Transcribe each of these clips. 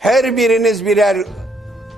Her biriniz birer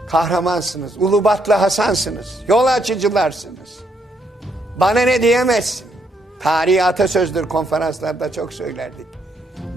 kahramansınız. Ulubatlı Hasansınız. Yol açıcılarsınız. Bana ne diyemezsin. Tarihi atasözdür konferanslarda çok söylerdik.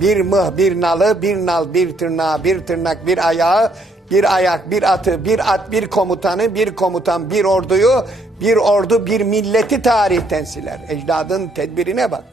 Bir mıh, bir nalı, bir nal, bir tırnağı, bir tırnak, bir ayağı, bir ayak, bir atı, bir at, bir komutanı, bir komutan, bir orduyu, bir ordu, bir milleti tarihten siler. Ecdadın tedbirine bak.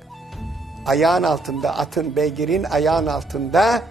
Ayağın altında, atın, beygirin ayağın altında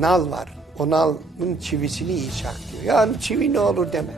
nal var. O nalın çivisini iyi çak diyor. Yani çivi ne olur deme.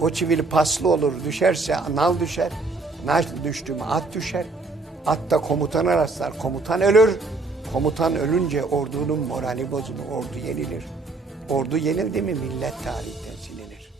O çivili paslı olur. Düşerse nal düşer. Nal düştü mü at düşer. At da komutana rastlar. Komutan ölür. Komutan ölünce ordunun morali bozulur. Ordu yenilir. Ordu yenildi mi millet tarihten silinir.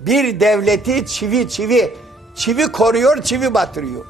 Bir devleti çivi çivi, çivi koruyor, çivi batırıyor.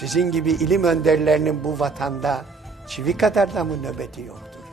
Sizin gibi ilim önderlerinin bu vatanda çivi kadar da mı nöbeti yoktur?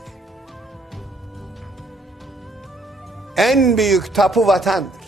En büyük tapu vatandır.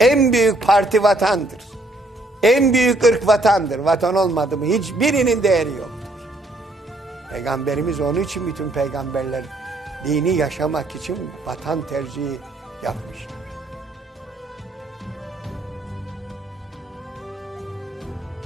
En büyük parti vatandır. En büyük ırk vatandır. Vatan olmadı mı hiçbirinin değeri yoktur. Peygamberimiz onun için bütün peygamberler dini yaşamak için vatan tercihi yapmışlar.